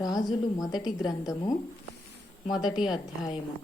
రాజులు మొదటి గ్రంథము మొదటి అధ్యాయము.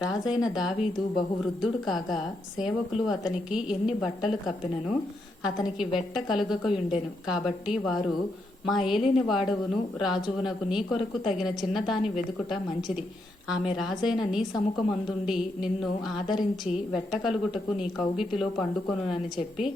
రాజైన దావీదు బహువృద్ధుడు కాగా సేవకులు అతనికి ఎన్ని బట్టలు కప్పినను అతనికి వెట్ట కలుగకయుండెను. కాబట్టి వారు మా ఏలిని వాడవును రాజువునకు నీ కొరకు తగిన చిన్నదాని వెదుకుట మంచిది. ఆమె రాజైన నీ సముఖమందుండి నిన్ను ఆదరించి వెట్ట కలుగుటకు నీ కౌగిటిలో పండుకొనునని చెప్పి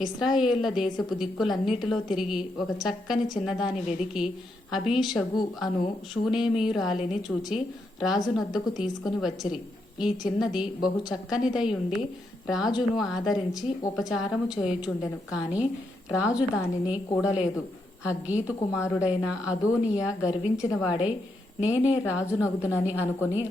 ఇస్రాయేళ్ళ దేశపు దిక్కులన్నిటిలో తిరిగి ఒక చక్కని చిన్నదాని వెదికి అభిషగు అను షూనేమీయురాలిని చూచి రాజునద్దకు తీసుకుని వచ్చిరి. ఈ చిన్నది బహు చక్కనిదై ఉండి రాజును ఆదరించి ఉపచారము చేయుచుండెను. కాని రాజు దానిని కూడలేదు. హగ్గీతు కుమారుడైన అదోనియా గర్వించినవాడై నేనే రాజునగుదునని అనుకుని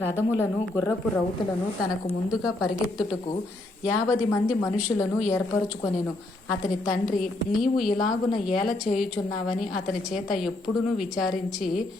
రథములను గుర్రపు రౌతులను తనకు ముందుగా పరిగెత్తుటకు యాభది మంది మనుషులను ఏర్పరచుకొనెను. అతని తండ్రి నీవు ఇలాగున ఏల చేయుచున్నావని అతని చేత ఎప్పుడునూ విచారించి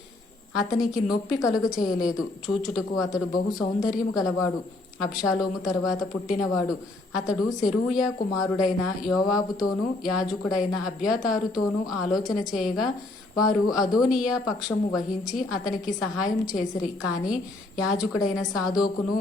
అతనికి నొప్పి కలుగ చేయలేదు చూచుటకు అతడు బహు సౌందర్యము గలవాడు. అబ్షాలోము తరువాత పుట్టినవాడు. అతడు సెరూయా కుమారుడైన యోవాబుతోనూ యాజకుడైన అభ్యాతారుతోనూ ఆలోచన చేయగా వారు అదోనియా పక్షము వహించి అతనికి సహాయం చేసిరి. కానీ యాజకుడైన సాదోకును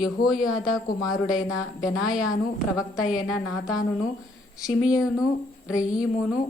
యహోయాద కుమారుడైన బెనాయాను ప్రవక్త అయిన నాతానును షిమియను రెయీమును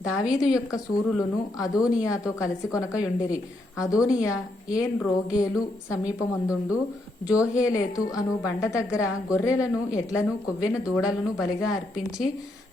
దావీదు యొక్క సూరులను అదోనియాతో కలిసి కొనక యుండిరి అదోనియా ఏన్ రోగేలు సమీపమందుండు జోహేలేతు అను బండ దగ్గర గొర్రెలను ఎడ్లను కొవ్వెన దూడలను బలిగా అర్పించి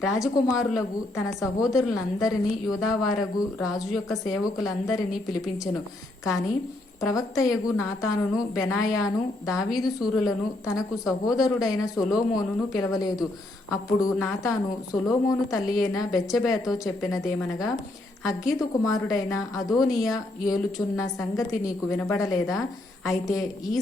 రాజకుమారులకు తన సహోదరులందరినీ యూదావారగు రాజు యొక్క సేవకులందరినీ పిలిపించెను. కానీ ప్రవక్తయగు నాతానును బెనాయాను దావీదు సూరులను తనకు సహోదరుడైన సొలోమోనును పిలవలేదు. అప్పుడు నాతాను సొలోమోను తల్లి అయిన బెచ్చబేతో చెప్పినదేమనగా హగ్గీతు కుమారుడైన అదోనియా ఏలుచున్న సంగతి నీకు వినబడలేదా? అయితే ఈ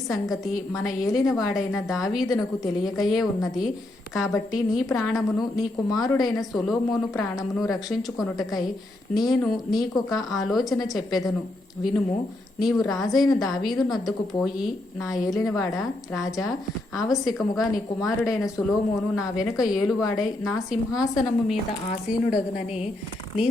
సంగతి మన ఏలినవాడైన దావీదునకు తెలియకయే ఉన్నది. కాబట్టి నీ ప్రాణమును నీ కుమారుడైన సొలోమోను ప్రాణమును రక్షించుకొనుటకై నేను నీకొక ఆలోచన చెప్పెదను. వినుము నీవు రాజైన దావీదు నద్దకు పోయి నా ఏలినవాడా? రాజా ఆవశ్యకముగా నీ కుమారుడైన సులోమోను నా వెనుక ఏలువాడై నా సింహాసనము మీద ఆసీనుడగునని నీ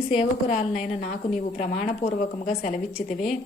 సేవకురాలనైన నాకు నీవు ప్రమాణపూర్వకముగా సెలవిచ్చితివే.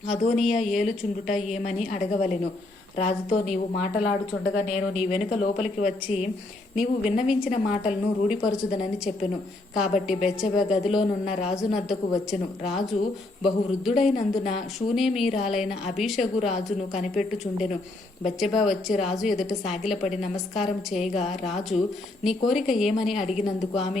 అదోనియా ఏలుచుండుట ఏమని అడగవలెను. రాజుతో నీవు మాటలాడుచుండగా నేను నీ వెనుక లోపలికి వచ్చి నీవు విన్నవించిన మాటలను రూఢిపరచుదనని చెప్పెను. కాబట్టి బెచ్చబ గదిలోనున్న రాజు నద్దకు వచ్చెను. రాజు బహువృద్ధుడైనందున శూనేమీరాలైన అభిషగు రాజును కనిపెట్టుచుండెను. బెచ్చబ వచ్చి రాజు ఎదుట సాగిలపడి నమస్కారం చేయగా రాజు నీ కోరిక ఏమని అడిగినందుకు ఆమె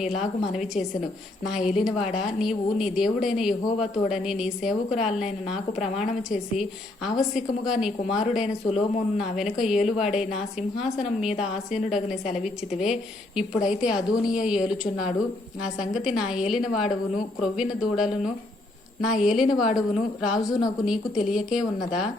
ఇలాగు మనవి చేసెను? నా ఏలినవాడా నీవు నీ దేవుడైన యహోవా తోడని నీ సేవకురాలనైన నాకు ప్రమాణం చేసి ఆవశ్యకముగా నీ కుమారుడైన సులో నా వెనుక ఏలువాడే నా సింహాసనం మీద ఆసీనుడగని సెలవిచ్చితివే ఇప్పుడైతే అదోనియ ఏలుచున్నాడు. నా సంగతి నా ఏలిన వాడవును క్రొవ్విన దూడలను నా ఏలిన వాడవును రాజునకు నీకు తెలియకే ఉన్నదా?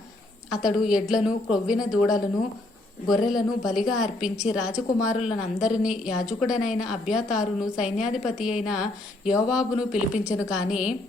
అతడు ఎడ్లను క్రొవ్విన దూడలను గొర్రెలను బలిగా అర్పించి రాజకుమారులనందరినీ యాజకుడనైన అభ్యాతారును సైన్యాధిపతి అయిన యోవాబును పిలిపించను కానీ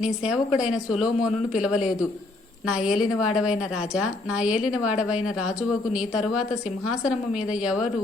నీ సేవకుడైన సులోమోనును పిలవలేదు. నా ఏలినవాడవైన రాజా నా ఏలినవాడవైన రాజువగు నీ తరువాత సింహాసనము మీద ఎవరు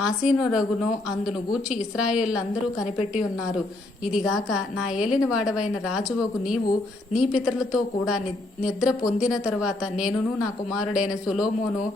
ఆసీనురగునో అందును గూర్చి ఇస్రాయేళ్ళందరూ కనిపెట్టి ఉన్నారు. ఇదిగాక నా ఏలినవాడవైన రాజువగు నీవు నీ పితరులతో కూడా నిద్ర పొందిన తరువాత నేనును నా కుమారుడైన సులోమోను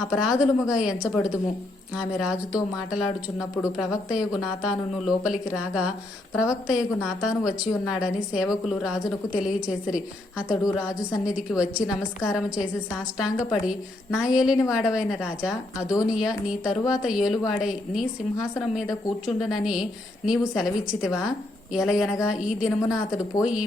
అపరాధులముగా ఎంచబడుదుము. ఆమె రాజుతో మాటలాడుచున్నప్పుడు ప్రవక్తయగు నాతానును లోపలికి రాగా ప్రవక్తయగు నాతాను వచ్చి ఉన్నాడని సేవకులు రాజునకు తెలియచేసిరి. అతడు రాజు సన్నిధికి వచ్చి నమస్కారం చేసి సాష్టాంగపడి నా ఏలిని వాడవైన రాజా అదోనియ నీ తరువాత ఏలువాడై నీ సింహాసనం మీద కూర్చుండునని నీవు సెలవిచ్చితివా? ఎలయనగా ఈ దినమున అతడు పోయి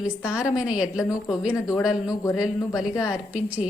విస్తారమైన ఎడ్లను క్రొవ్విన దూడలను గొర్రెలను బలిగా అర్పించి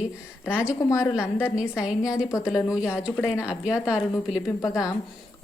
రాజకుమారులందరినీ సైన్యాధిపతులను యాజకుడైన అభ్యాతారును పిలిపింపగా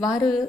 వారు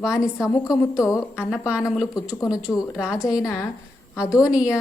వాని సముఖముతో అన్నపానములు పుచ్చుకొనుచు రాజైన అదోనియ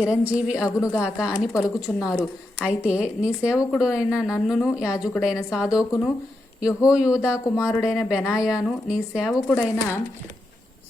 చిరంజీవి అగునుగాక అని పలుకుచున్నారు. అయితే నీ సేవకుడు అయిన నన్నును యాజకుడైన సాధోకును యహోయూదా కుమారుడైన బెనాయాను నీ సేవకుడైన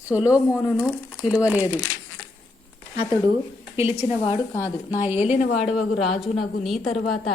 సొలోమోనును పిలువలేదు. అతడు పిలిచినవాడు కాదు. నా ఏలినవాడవగు రాజునగు నీ తరువాత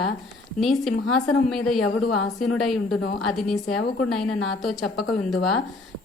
నీ సింహాసనం మీద ఎవడు ఆసీనుడై ఉండునో అది నీ సేవకుడైన నాతో చెప్పక ఉందువా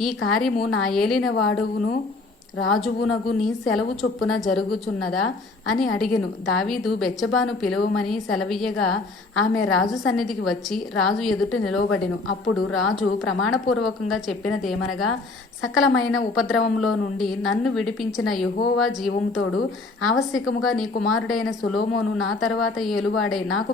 ఈ కార్యము నా ఏలినవాడును రాజువునగు నీ సెలవు చొప్పున జరుగుచున్నదా అని అడిగెను. దావీదు బెచ్చబాను పిలువమని సెలవీయగా ఆమె రాజు సన్నిధికి వచ్చి రాజు ఎదుట నిలవబడెను. అప్పుడు రాజు ప్రమాణపూర్వకంగా చెప్పినదేమనగా సకలమైన ఉపద్రవంలో నుండి నన్ను విడిపించిన యహోవా జీవంతోడు ఆవశ్యకముగా నీ కుమారుడైన సులోమోను నా తర్వాత ఏలువాడే నాకు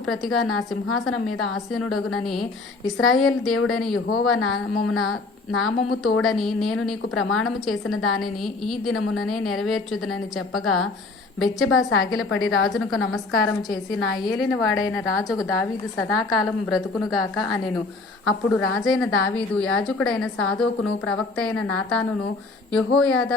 ప్రతిగా నా సింహాసనం మీద ఆసీనుడగునని ఇస్రాయేల్ దేవుడైన యహోవా నామమున నామము తోడని నేను నీకు ప్రమాణము చేసిన దానిని ఈ దినముననే నెరవేర్చుదనని చెప్పగా బెచ్చబా సాగిలపడి రాజునకు నమస్కారం చేసి నా ఏలిన వాడైన రాజుకు దావీదు సదాకాలం బ్రతుకునుగాక అనెను. అప్పుడు రాజైన దావీదు యాజకుడైన సాధోకును ప్రవక్త అయిన నాతానును యహోయాద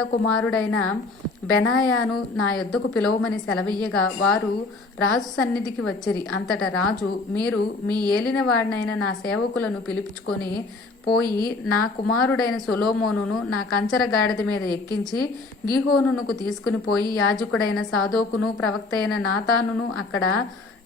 కుమారుడైన బెనాయాను నా యొద్దకు పిలవమని సెలవీయగా వారు రాజు సన్నిధికి వచ్చిరి. అంతటా రాజు మీరు మీ ఏలిన వాడినైన నా సేవకులను పిలుపుచుకొని పోయి నా కుమారుడైన సొలోమోనును నా కంచర గాడిద మీద ఎక్కించి గీహోనునకు తీసుకుని పోయి యాజకుడైన సాదోకును ప్రవక్త అయిన నాతానును అక్కడ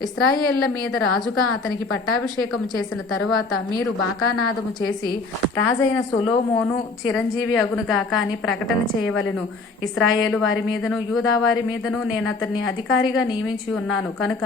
ఇస్రాయేళ్ళ మీద రాజుగా అతనికి పట్టాభిషేకం చేసిన తరువాత మీరు బాకానాదము చేసి రాజైన సొలోమోను చిరంజీవి అగునుగాక అని ప్రకటన చేయవలెను. ఇస్రాయేలు వారి మీదను యూదా వారి మీదను నేను అతన్ని అధికారిగా నియమించి ఉన్నాను. కనుక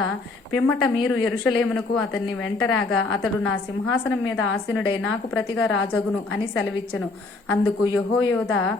పిమ్మట మీరు ఎరుషలేమునకు అతన్ని వెంటరాగా అతడు నా సింహాసనం మీద ఆసీనుడై నాకు ప్రతిగా రాజగును అని సెలవిచ్చెను. అందుకు యహోయోధ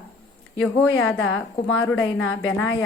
యహోయాద కుమారుడైన బెనాయ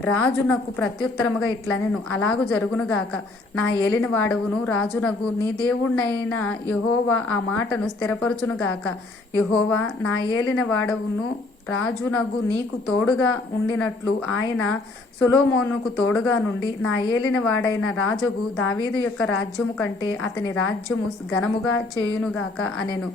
రాజునకు ప్రత్యుత్తరముగా ఇట్లనెను. అలాగు జరుగునుగాక నా ఏలిన వాడవును రాజునగు నీ దేవుణ్ణైన యహోవా ఆ మాటను స్థిరపరచునుగాక యహోవా నా ఏలిన వాడవును రాజునగు నీకు తోడుగా ఉండినట్లు ఆయన సులోమోనుకు తోడుగా నుండి నా ఏలిన వాడైన రాజుగు దావీదు యొక్క రాజ్యము కంటే అతని రాజ్యము ఘనముగా చేయునుగాక అనెను.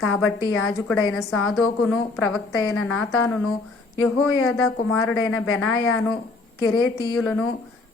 కాబట్టి యాజకుడైన సాదోకును ప్రవక్త అయిన నాతానును యహోయాద కుమారుడైన బెనాయాను కెరేతీయులను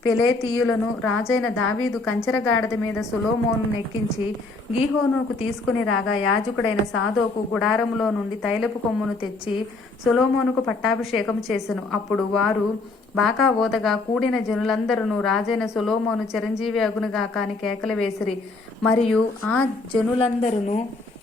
పెలేతీయులను రాజైన దావీదు కంచెరగాడిద మీద సులోమోను నెక్కించి గీహోనుకు తీసుకుని రాగా యాజకుడైన సాదోకు గుడారములో నుండి తైలపు కొమ్మును తెచ్చి సులోమోనుకు పట్టాభిషేకం చేసెను. అప్పుడు వారు బాకా ఓదగా కూడిన జనులందరూ రాజైన సులోమోను చిరంజీవి అగునుగాక అని కేకలు వేసిరి. మరియు ఆ జనులందరూ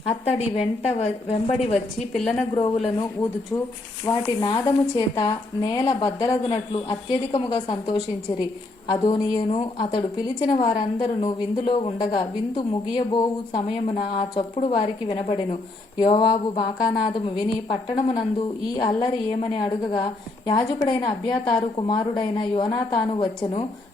అత్తడి వెంట వ- వెంబడి వచ్చి పిల్లన గ్రోవులను ఊదుచు వాటి నాదము చేత నేల బద్దలగునట్లు అత్యధికముగా సంతోషించిరి. అదోనియను అతడు పిలిచిన వారందరూ విందులో ఉండగా విందు ముగియబోవు సమయమున ఆ చప్పుడు వారికి వినబడెను. యోవాబు బాకానాదము విని పట్టణమునందు ఈ అల్లరి ఏమని అడుగగా యాజకుడైన అభ్యాతారు కుమారుడైన యోనాతాను వచ్చెను.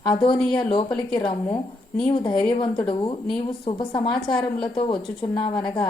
అదోనియ లోపలికి రమ్ము. నీవు ధైర్యవంతుడువు నీవు శుభ సమాచారములతో వచ్చుచున్నావనగా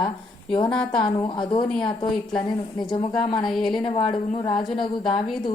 యోనాతాను అదోనియాతో ఇట్లని నిజముగా మన ఏలినవాడును రాజునగు దావీదు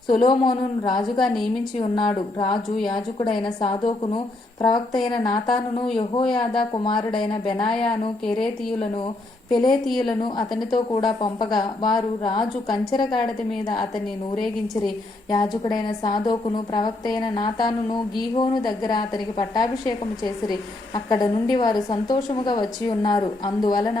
సొలోమోనును రాజుగా నియమించి ఉన్నాడు. రాజు యాజకుడైన సాధోకును ప్రవక్త అయిన నాతానును యహోయాద కుమారుడైన బెనాయాను కెరేతీయులను పెలేతీయులను అతనితో కూడా పంపగా వారు రాజు కంచెరగాడిద మీద అతన్ని నూరేగించిరి. యాజకుడైన సాధోకును ప్రవక్త అయిన నాతానును గీహోను దగ్గర అతనికి పట్టాభిషేకము చేసిరి. అక్కడ నుండి వారు సంతోషముగా వచ్చి ఉన్నారు. అందువలన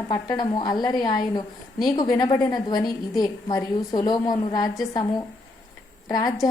పట్టణము అల్లరి ఆయను. నీకు వినబడిన ధ్వని ఇదే. మరియు సొలోమోను రాజ్యసము రాజ్య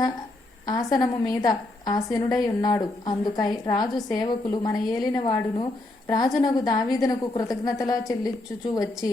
ఆసనము మీద ఆసీనుడై ఉన్నాడు అందుకై రాజు సేవకులు మన ఏలిన వాడును రాజునకు దావీదునకు కృతజ్ఞతల చెల్లించుచు వచ్చి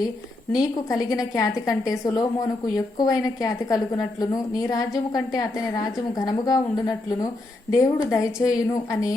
నీకు కలిగిన ఖ్యాతి కంటే సులోమోనుకు ఎక్కువైన ఖ్యాతి కలుగునట్లును నీ రాజ్యము కంటే అతని రాజ్యము ఘనముగా ఉండునట్లును దేవుడు దయచేయును అని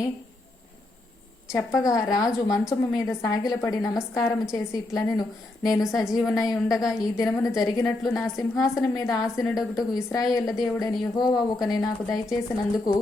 చెప్పగా రాజు మంచము మీద సాగిలపడి నమస్కారం చేసి ఇట్లనెను నేను సజీవనై ఉండగా ఈ దినమున జరిగినట్లు నా సింహాసనం మీద ఆసీనుడగుటకు ఇస్రాయేళ్ళ దేవుడని యహోవా ఒకని నాకు దయచేసినందుకు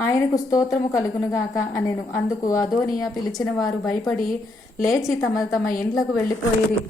ఆయనకు స్తోత్రము కలుగునుగాక అనెను. అందుకు అదోనియా పిలిచిన వారు భయపడి లేచి తమ తమ ఇండ్లకు వెళ్ళిపోయిరి.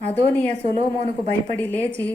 అదోనియా సొలోమోనుకు భయపడి లేచి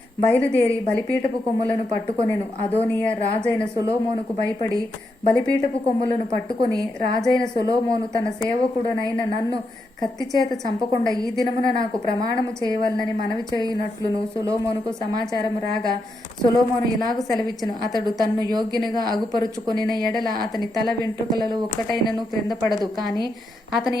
బయలుదేరి బలిపీఠపు కొమ్ములను పట్టుకొనెను. అదోనియ రాజైన సొలోమోనుకు భయపడి బలిపీఠపు కొమ్ములను పట్టుకొని రాజైన సొలోమోను తన సేవకుడనైన నన్ను కత్తి చేత చంపకుండా ఈ దినమున నాకు ప్రమాణము చేయవలనని మనవి చేయునట్లును సొలోమోనుకు సమాచారం రాగా సొలోమోను ఇలాగు సెలవిచ్చును. అతడు తన్ను యోగ్యునిగా అగుపరుచుకొనిన ఎడల అతని తల వెంట్రుకలలో ఒక్కటైనను క్రింద పడదు. కానీ అతని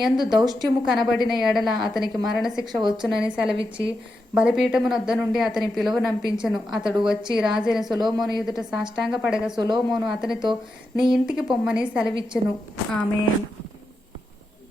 ఎందు దౌష్ట్యము కనబడిన ఎడల అతనికి మరణశిక్ష వచ్చునని సెలవిచ్చి బలిపీఠమునొద్ద నుండి అతని పిలువనంపించెను అతడు వచ్చి రాజైన సులోమోను ఎదుట సాష్టాంగ పడగా సొలోమోను అతనితో నీ ఇంటికి పొమ్మని సెలవిచ్చను. ఆమె